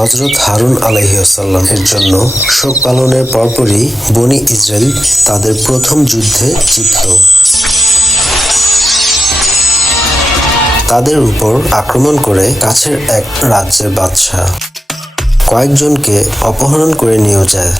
হজরত হারুন আলাইসাল্লাম এর জন্য শোক পালনের পরপরই বনি ইসরায়েল তাদের প্রথম যুদ্ধে জিতত তাদের উপর আক্রমণ করে কাছের এক রাজ্যের বাদশাহ কয়েকজনকে অপহরণ করে নিয়ে যায়।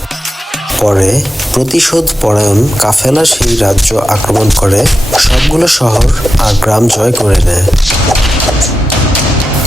পরে প্রতিশোধ পরায়ণ কাফেলা সেই রাজ্য আক্রমণ করে সবগুলো শহর আর গ্রাম জয় করে নেয়।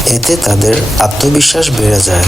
এতে তাদের আত্মবিশ্বাস বেড়ে যায়।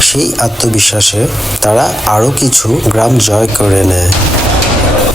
সেই আত্মবিশ্বাসে তারা আরও কিছু গ্রাম জয় করে নেয়।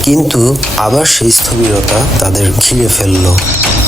কিন্তু আবার সেই স্থবিরতা তাদের ঘিরে ফেলল।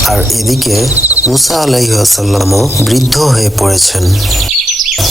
আর এদিকে মুসা আলাইসাল্লামও বৃদ্ধ হয়ে পড়েছেন।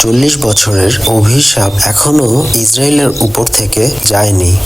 চল্লিশ বছরের অভিশাপ এখনও ইসরায়েলের উপর থেকে যায়নি।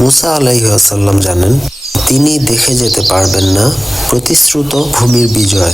মুসা আলাইসাল্লাম জানেন, তিনি দেখে যেতে পারবেন না প্রতিশ্রুত ভূমির বিজয়।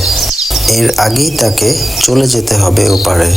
এর আগেই তাকে চলে যেতে হবে ওপারে।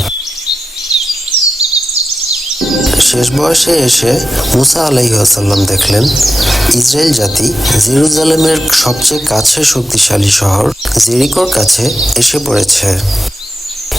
শেষ বয়সে এসে মুসা আলাইসাল্লাম দেখলেন, ইসরায়েল জাতি জেরুজালেমের সবচেয়ে কাছে শক্তিশালী শহর জেরিকোর কাছে এসে পড়েছে।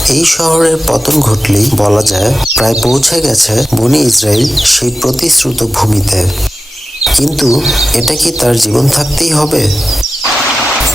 এই শহরের পতন ঘটলেই বলা যায় প্রায় পৌঁছে গেছে বনি ইসরায়েল সেই প্রতিশ্রুত ভূমিতে। কিন্তু এটা কি তার জীবন থাকতেই হবে?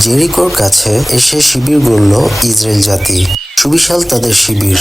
জেরিকোর কাছে এসে শিবির গড়ল ইসরায়েল জাতি। সুবিশাল তাদের শিবির।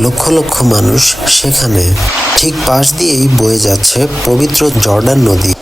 লক্ষ লক্ষ মানুষ সেখানে। ঠিক পাশ দিয়েই বয়ে যাচ্ছে পবিত্র জর্ডান নদী।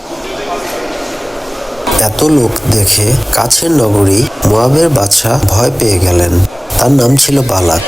এত লোক দেখে কাছের নগরী মোয়াবের বাদশাহ ভয় পেয়ে গেলেন। তার নাম ছিল বালাক।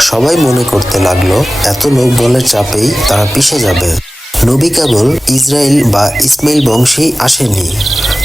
সবাই মনে করতে লাগল, এত লোক বলে চাপেই তারা পিষে যাবে। নবী কেবল ইসরায়েল বা ইসমাইল বংশেই আসেনি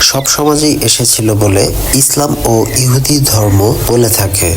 সব সমাজেই এসেছিল বলে ইসলাম ও ইহুদি ধর্ম বলে থাকে।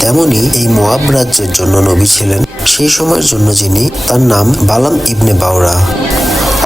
তেমনি এই মোয়াব রাজ্যের জন্য নবী ছিলেন, সেই সময়ের জন্য যিনি তার নাম বালাম ইবনে বাউরা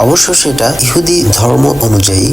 অবশ্য সেটা ইহুদি ধর্ম অনুযায়ী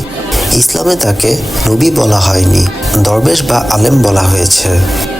ইসলামে তাকে নবী বলা হয়নি, দরবেশ বা আলেম বলা হয়েছে,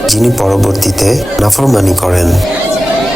যিনি পরবর্তীতে নাফরমানি করেন।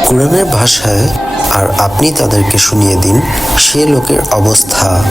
কোরআনের ভাষায় আর আপনি তাদেরকে শুনিয়ে দিন সে লোকের অবস্থা,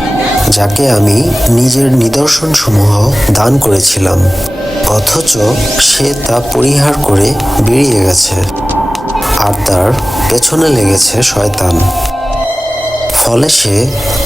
যাকে আমি নিজের নিদর্শনসমূহ দান করেছিলাম, অথচ সে তা পরিহার করে বেরিয়ে গেছে আর তার পেছনে লেগেছে শয়তান। ফলে সে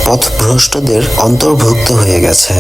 পথভ্রষ্টদের অন্তর্ভুক্ত হয়ে গেছে।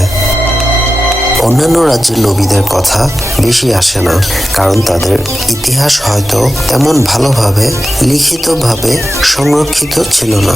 অন্যান্য রাজ্যের নবীদের কথা বেশি আসে না, কারণ তাদের ইতিহাস হয়তো তেমন ভালোভাবে, লিখিতভাবে সংরক্ষিত ছিল না।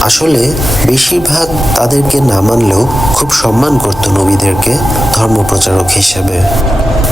আসলে, বেশিরভাগ তাদেরকে না মানলেও খুব সম্মান করত নবীদেরকে ধর্মপ্রচারক হিসেবে।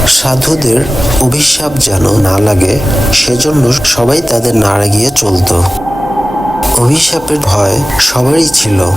সাধুদের অভিশাপ যেন না লাগে, সেজন্য সবাই তাদের না রাগিয়ে চলতো। অভিশাপের ভয় সবারই ছিল।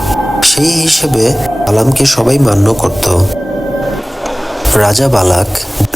সেই হিসেবে বালামকে সবাই মান্য করত। রাজা বালাক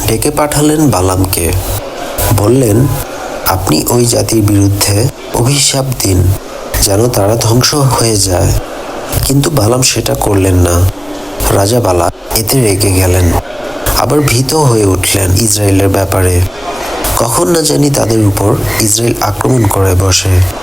ডেকে পাঠালেন বালামকে বললেন, আপনি ওই জাতির বিরুদ্ধে অভিশাপ দিন, যেন তারা ধ্বংস হয়ে যায়। কিন্তু বালাম সেটা করলেন না। রাজা বালাক এতে রেগে গেলেন। আবার ভীত হয়ে উঠলেন ইসরায়েলের ব্যাপারে। কখন না জানি তাদের উপর ইসরায়েল আক্রমণ করে বসে।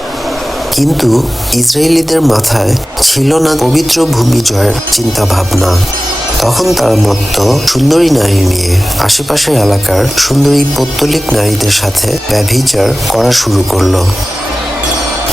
কিন্তু ইসরায়েলিদের মাথায় ছিল না পবিত্র ভূমি জয়ের চিন্তা ভাবনা তখন তারা মত্ত সুন্দরী নারী নিয়ে আশেপাশের এলাকার সুন্দরী পত্তলিক নারীদের সাথে ব্যভিচার করা শুরু করল।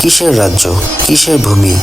কিসের রাজ্য? কিসের ভূমি?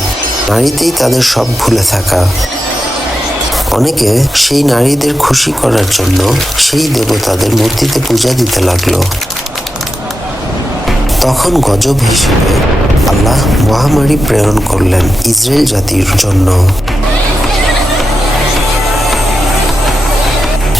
নারীতেই তাদের সব ভুলে থাকা। অনেকে সেই নারীদের খুশি করার জন্য সেই দেবতাদের মূর্তিতে পূজা দিতে লাগল। তখন গজব হিসেবে আল্লাহ মহামারী প্রেরণ করলেন ইসরায়েল জাতির জন্য।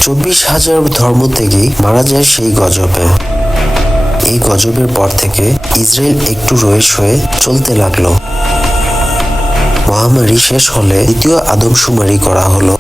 চব্বিশ হাজার ধর্ম থেকেই মারা যায় সেই গজবে। এই গজবের পর থেকে ইসরায়েল একটু রয়েস হয়ে চলতে লাগল। মহামারী শেষ হলে দ্বিতীয় আদমশুমারি করা হলো।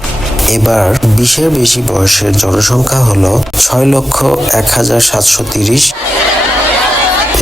এবার বিশের বেশি বয়সের জনসংখ্যা হলো ছয় লক্ষ এক হাজার সাতশো তিরিশ।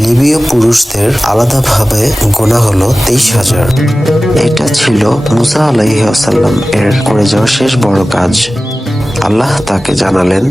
লিবীয় পুরুষদের আলাদাভাবে গোনা হলো তেইশ হাজার। এটা ছিল মুসা আলাইসাল্লাম এর করে যাওয়া শেষ বড় কাজ। আল্লাহ তাকে জানালেন,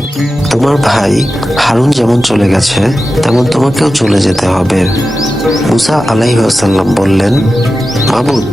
তোমার ভাই হারুন যেমন চলে গেছে, তেমন তোমাকেও চলে যেতে হবে। মুসা আলাইসাল্লাম বললেন, মাবুদ,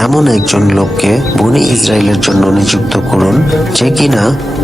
এমন একজন লোককে বনি ইসরায়েলের জন্য নিযুক্ত করুন, যে কিনা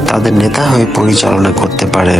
তাদের নেতা হয়ে পরিচালনা করতে পারে।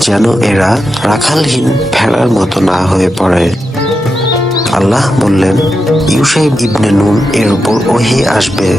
যেন এরা রাখালহীন ভেড়ার মতো না হয়ে পড়ে। আল্লাহ বললেন, ইউসাইব ইবনে নুন এর উপর ওহি আসবে।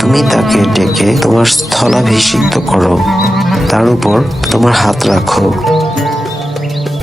তুমি তাকে ডেকে তোমার স্থলাভিষিক্ত করো। তার উপর তোমার হাত রাখো।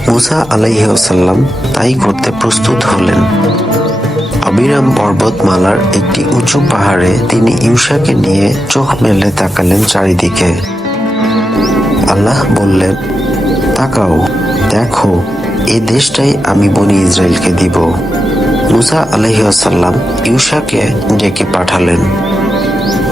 মুসা আলাইসাল্লাম তাই করতে প্রস্তুত হলেন। অবিরাম পর্বতমালার একটি উঁচু পাহাড়ে তিনি ইউসাকে নিয়ে চোখ মেলে তাকালেন চারিদিকে। আল্লাহ বললেন, তাকাও, দেখো, এ দেশটাই আমি বনি ইসরায়েলকে দিব। মুসা আলহিহাসাল্লাম ইউসাকে ডেকে পাঠালেন।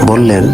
বললেন,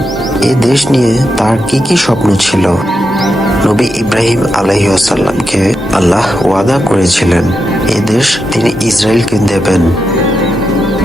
এ দেশ নিয়ে তার কি কি স্বপ্ন ছিল? নবী ইব্রাহিম আলহিহাসাল্লামকে আল্লাহ ওয়াদা করেছিলেন, এ দেশ তিনি ইসরায়েলকে দেবেন।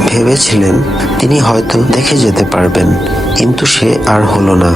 ভেবেছিলেন তিনি হয়তো দেখে যেতে পারবেন, কিন্তু সে আর হলো না।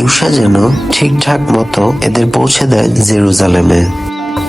ইউসা যেন ঠিকঠাক মতো এদের পৌঁছে দেয় জেরুজালেমে,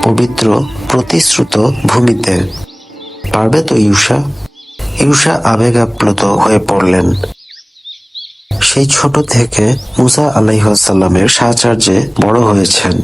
পবিত্র, প্রতিশ্রুত ভূমিতে। পারবে তো ইউসা ইউসা আবেগাপ্লুত হয়ে পড়লেন। সেই ছোট থেকে মুসা আলাইসাল্লামের সাহচর্যে বড় হয়েছেন।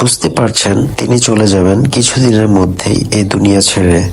বুঝতে পারছেন, তিনি চলে যাবেন কিছুদিনের মধ্যেই এই দুনিয়া ছেড়ে।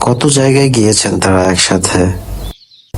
কত জায়গায় গিয়েছেন তারা একসাথে?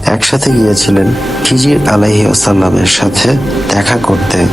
একসাথে গিয়েছিলেন খিজির আলাহি আসাল্লামের সাথে দেখা করতে।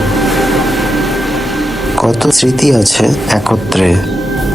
কত স্মৃতি আছে একত্রে।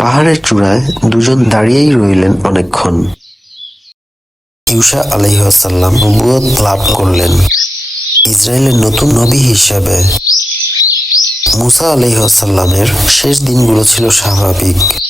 পাহাড়ের চূড়ায় দুজন দাঁড়িয়েই রইলেন অনেকক্ষণ। ইউসা আলহিহাসাল্লাম নবুয়ত লাভ করলেন ইসরায়েলের নতুন নবী হিসেবে। মুসা আলহিহাসাল্লামের শেষ দিনগুলো ছিল স্বাভাবিক।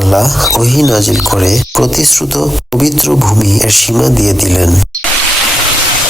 আল্লাহ ওহি নাজিল করে প্রতিশ্রুত পবিত্র ভূমি এর সীমা দিয়ে দিলেন।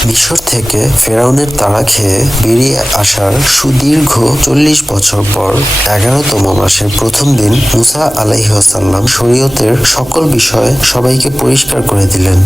মিশর থেকে ফেরাউনের তাড়া খেয়ে বেরিয়ে আসার সুদীর্ঘ চল্লিশ বছর পর এগারোতম মাসের প্রথম দিন মুসা আলাইহাসাল্লাম শরীয়তের সকল বিষয় সবাইকে পরিষ্কার করে দিলেন।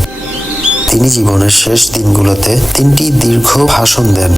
তিনি জীবনের শেষ দিনগুলোতে তিনটি দীর্ঘ ভাষণ দেন,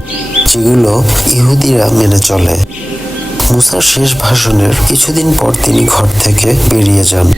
যেগুলো ইহুদিরা মেনে চলে। মুসার শেষ ভাষণের কিছুদিন পর তিনি ঘর থেকে বেরিয়ে যান।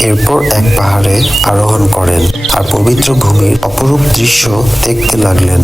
এরপর এক পাহাড়ে আরোহণ করেন আর পবিত্র ভূমির অপরূপ দৃশ্য দেখতে লাগলেন।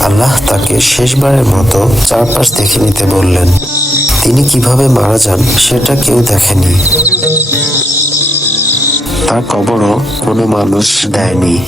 আল্লাহ তাকে শেষবারের মতো চারপাশ দেখে নিতে বললেন। তিনি কীভাবে মারা যান সেটা কেউ দেখেনি। তার কবরও কোনো মানুষ দেয়নি।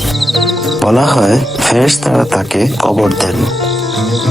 বলা হয়, ফেরেশতারা তাকে কবর দেন।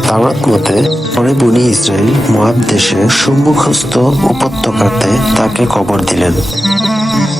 তাওরাত মতে, পরে বনি ইসরায়েল দেশে সম্মুখস্থ উপত্যকাতে তাকে কবর দিলেন।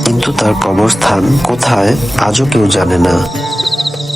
কিন্তু তার কবরস্থান কোথায়, আজও কেউ জানে না।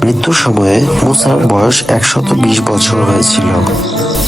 মৃত্যুর সময়ে মুসার বয়স একশত বিশ বছর হয়েছিল।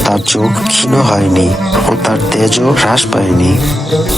তার চোখ ক্ষীণ হয়নি ও তার তেজও হ্রাস পায়নি।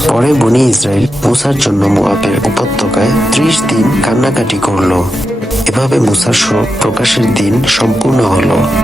পরে বনি ইসরায়েল মুসার জন্য মোয়াবের উপত্যকায় ত্রিশ দিন কান্নাকাটি করল। এভাবে মুসার শোক প্রকাশের দিন সম্পূর্ণ হলো।